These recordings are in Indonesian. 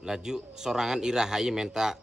laju sorangan irahayu minta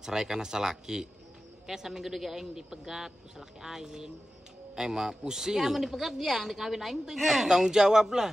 cerai karena salaki Kayak sampe gede aing dipegat, terus laki aing. eh mah pusing Ya mau dipegat dia, yang dikawin aing tuh. tanggung jawab lah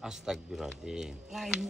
astagfirullahaladzim Lain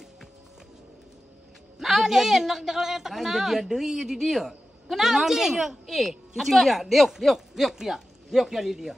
Nah, nih, nak jakal eta lain kenal. dia deui ya di dia. Kenal cing. dia. Ih, Cicing dia, diok, diok, diok dia. Diok dia di dia.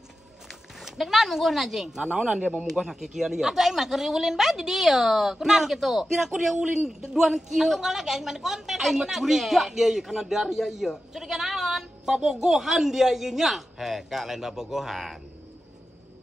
Dek nan mungguhna cing. Nah naonan dia mau munggah nak kieu dia. Atuh aing mah keur ulin bae di dieu. Kunaon kitu? Pira aku dia ulin duan kieu. Atuh lagi aing mah konten Aing mah curiga Ge. dia ieu karena dari ya ieu. Curiga naon? Pabogohan dia ieu nya. heh kak lain babogohan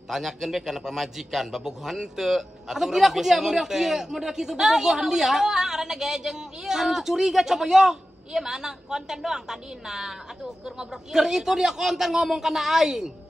tanyakan be karena pemajikan babogohan teu Atau pira aku dia model kieu, model kieu pabogohan iya, dia. doang, karena gejeng iya. Kan itu curiga coba yo. Iya mana konten doang tadi nah atuh keur ngobrol kieu. Ker itu dia konten ngomong kana aing.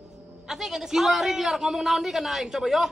Atuh geus Kiwari dia ngomong naon di kana aing coba yo.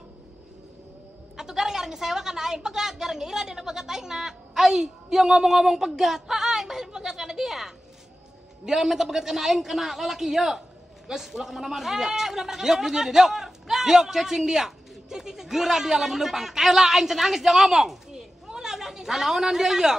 Atuh garang-garang nyewa kana aing pegat, garang ira dia pegat aing na. Ai, dia ngomong-ngomong pegat. Ha aing mah pegat kana dia. Dia minta pegat kana aing kana lalaki ya. Guys, ulah ke mana-mana dia. Eh, Diok di dia, diok. Diok cacing dia. Geura dia lah menumpang. Kayak aing cenah nangis dia ngomong. Ih, Mula ulah nih. Nah, naonan dia, iya?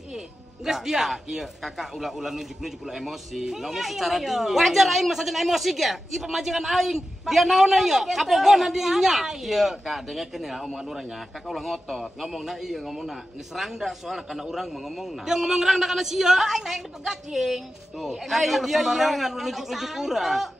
Ih. Geus dia. iya kakak ulah ulah nunjuk nunjuk ulah emosi Iya, ngomong iya, secara iya. dingin Wajar aing mah sajen emosi ge. Ieu pemajikan aing. Dia naonna ieu? Kapogona dia nya. Iya, Kak, dengarkan ya omongan orangnya. Kakak ulah ngotot. Ngomong na iya, ngomong na. Ngeserang dah soalnya karena orang mau ngomong na. Dia ngomong rang kana sia. Ah, aing yang dipegat jing. Tuh, ulah dia, sembarangan, nunjuk-nunjuk tuh.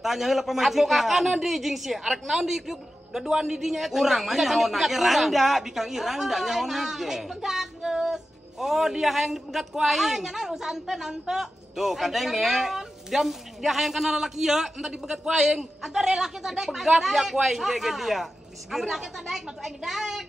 Tanya heula Atuh pemajikan. kakana di jeung sia. Arek naon di yuk gaduan di dinya eta. Urang mah Dia can nyaho na dipegat ge urang. randa, bikang iranda Ah, nyaho na nah, ge. aing pegat geus. Oh, dia hayang dipegat ku Ah, aing. nyana urusan teu naon teu. Tuh, kadang ya. naon. Dia dia hayang kana lalaki ya, entah dipegat ku aing. Ada rela kita dek. Pegat dia ku aing ge ge dia. Kamu laki kita dek, matu aing dek.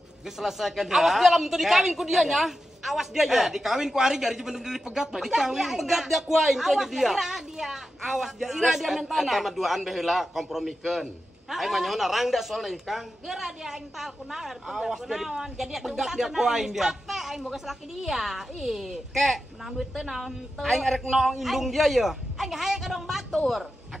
Geus selesaikan Awas dia lah untuk dikawin ku dia nya. Awas dia Eh, ya. dikawin ku hari gari bener bener dipegat mah Pegat dikawin. dia, Pegat dia ku aing Awas dia. kira dia. Awas dia ira dia mentana. Eta mah duaan bae heula kompromikeun. Ah, Aing mah nyaho na randa soalnya Kang. Geura dia aing tahu kunaon, Awas dia. Jadi atuh pegat dia teu ku aing dia. Aing boga laki dia. Ih, Kek menang duit teu naon teu. aing arek naong indung dia ya. Aing hayang kadong batur. Ak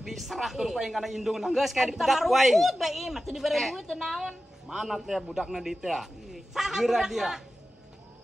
diserah tuh ku aing kana indung nang geus kayak Kita dipegat ku aing. maruput bae mah teu dibere duit teu naon. Mana teh budakna di teh? Saha budakna? dia.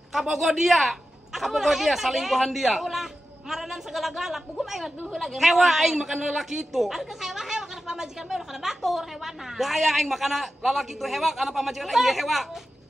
Kabogo dia. Kabogo dia salingkuhan dia. Ulah ngaranan segala galak. Pugum aing mah duheu lagi. Hewa aing makan lalaki itu. Ada ke hewa hewa karena pamajikan bae udah kana batur hewana. Daya aing makana lalaki itu hewa karena pamajikan aing hewa.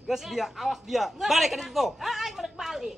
Geus dia, awas dia. Balik ke situ. Ah, aing balik balik.